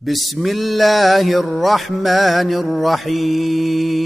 بسم الله الرحمن الرحيم.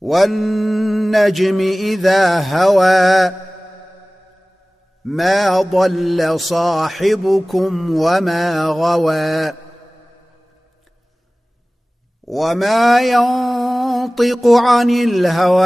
والنجم إذا هوى ما ضل صاحبكم وما غوى وما ينطق عن الهوى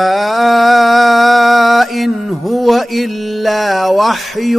إن هو إلا وحي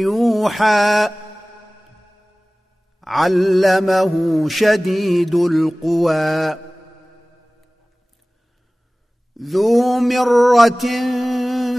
يوحى. علمه شديد القوى. ذو مرة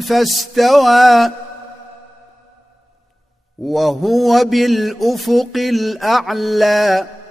فاستوى. وهو بالأفق الأعلى.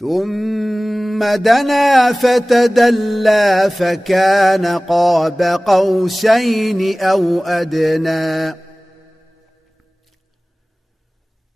ثم دنا فتدلى فكان قاب قوسين أو أدنى.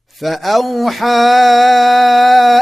فأوحى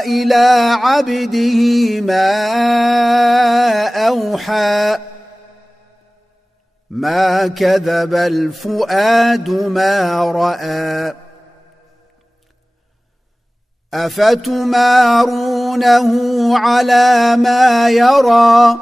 إلى عبده ما أوحى. ما كذب الفؤاد ما رأى. افتمارونه على ما يرى.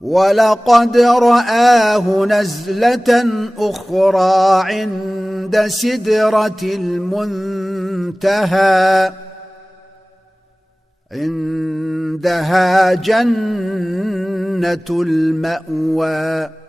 ولقد راه نزله أخرى عند سدره المنتهى. عندها جنه الماوى.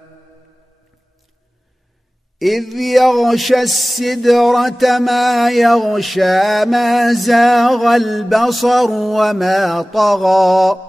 إذ يغشى السدرة ما يغشى ما زاغ البصر وما طغى.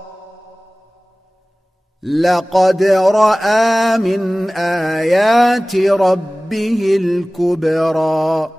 لقد رأى من آيات ربه الكبرى.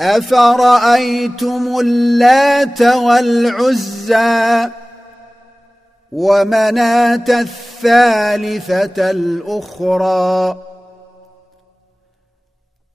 أفرأيتم اللات والعزى؟ ومناة الثالثة الأخرى.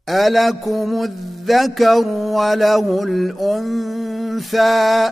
ألكم الذكر وله الأنثى.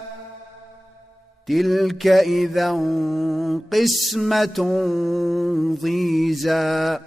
تلك إذا قسمة ضيزى.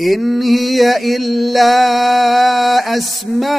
إن هي إلا أسماء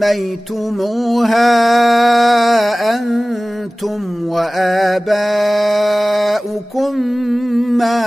سميتموها أنتم وآباؤكم ما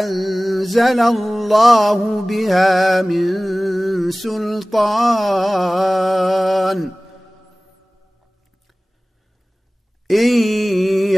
أنزل الله بها من سلطان. إن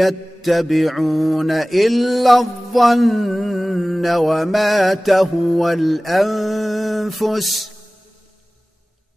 يتبعون إلا الظن وما تهوى الأنفس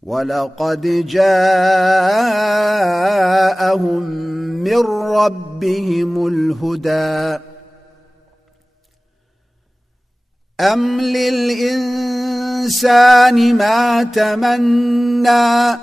ولقد جاءهم من ربهم الهدى ام للانسان ما تمنى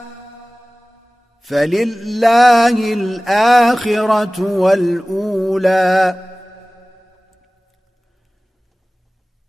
فلله الاخره والاولى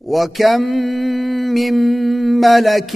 وكم من ملك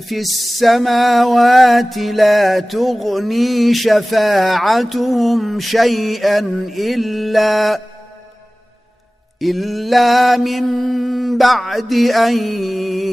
في السماوات لا تغني شفاعتهم شيئا الا الا من بعد ان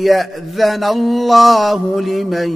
ياذن الله لمن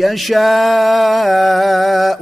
يشاء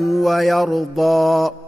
ويرضى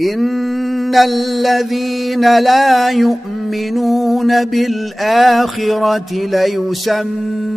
ان الذين لا يؤمنون بالاخره ليسمون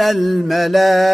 الملائكه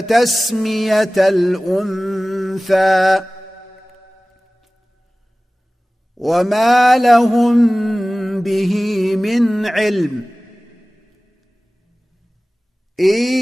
تسميه الانثى وما لهم به من علم ان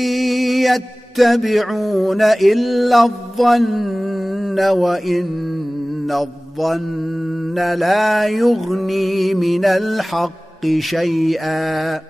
يتبعون الا الظن وان الظن لا يغني من الحق شيئا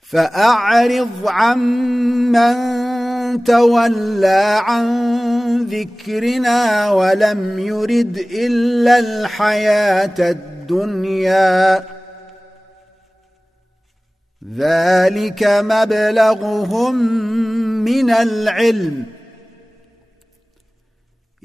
فاعرض عمن تولى عن ذكرنا ولم يرد الا الحياة الدنيا ذلك مبلغهم من العلم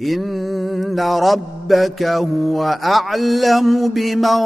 ان ربك هو اعلم بمن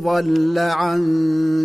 ضل عن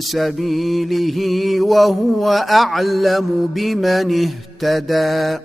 سبيله وهو اعلم بمن اهتدى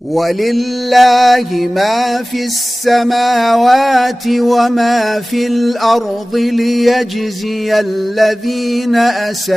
ولله ما في السماوات وما في الأرض ليجزي الذين اساءوا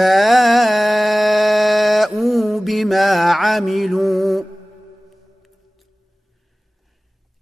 بما عملوا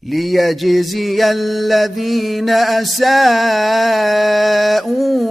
ليجزي الذين أساءوا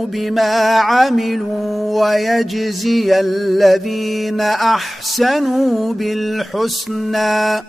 بما عملوا ويجزي الذين أحسنوا بالحسنى.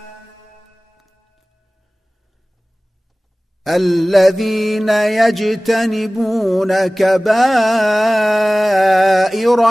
الذين يجتنبون كبائر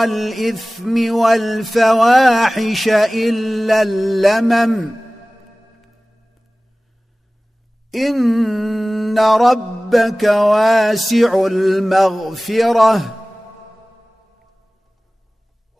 الإثم والفواحش إلا اللمم إن ربك واسع المغفرة.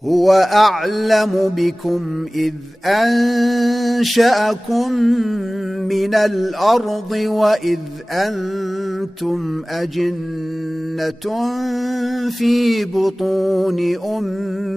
هو أعلم بكم إذ أنشأكم من الأرض وإذ أنتم أجنة في بطون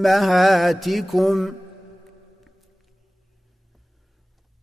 أمهاتكم.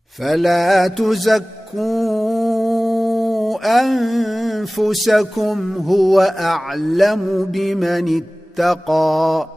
فلا تزكوا أنفسكم هو أعلم بمن اتقى.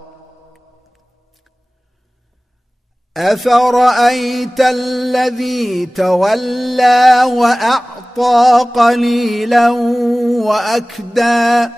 أفرأيت الذي تولى وأعطى قليلا وأكدى؟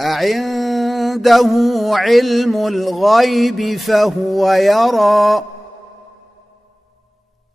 أعنده علم الغيب فهو يرى.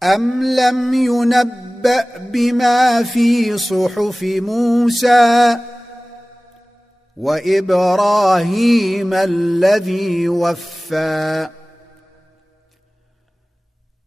أم لم ينبأ بما في صحف موسى وإبراهيم الذي وفى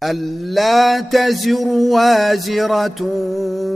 ألا تزر وازرة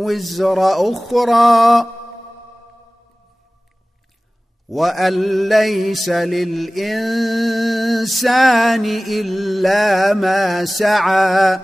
وزر أخرى وأن ليس للإنسان إلا ما سعى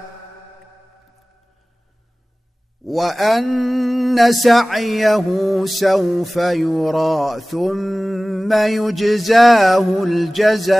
وأن سعيه سوف يرى ثم يجزاه الجزاء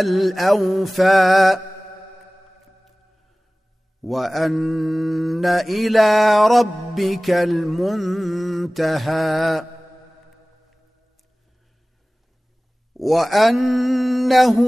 الأوفى. وأن إلى ربك المنتهى. وأنه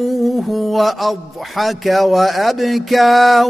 هو أضحك وأبكى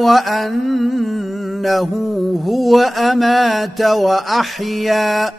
وانه هو أمات وأحيا.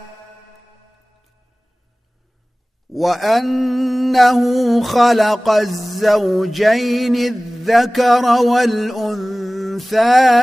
وأنه خلق الزوجين الذكر والأنثى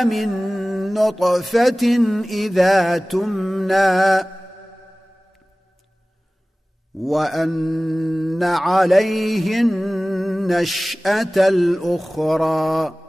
من نطفة إذا تمنى. وأن عليه النشأة الأخرى.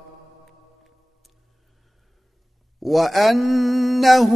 وأنه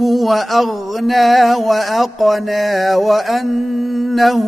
هو أغنى وأقنى وأنه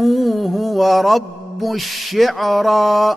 هو رب الشعرى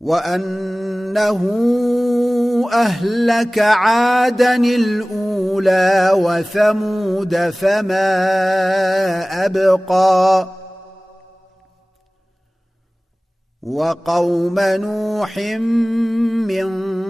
وأنه أهلك عادا الأولى وثمود فما أبقى وقوم نوح من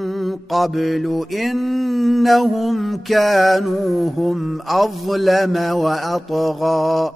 قبل إنهم كانوا هم أظلم وأطغى.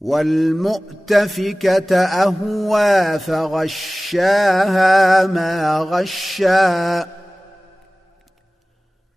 والمؤتفكة أهوى فغشاها ما غشا.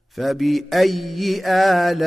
فبأي آلاء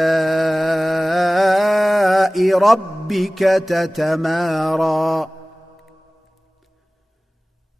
ربك تتمارى؟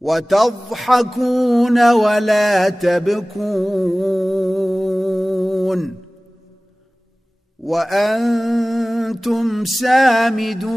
وتضحكون ولا تبكون وأنتم سامدون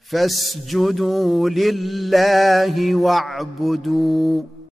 فاسجدوا لله واعبدوا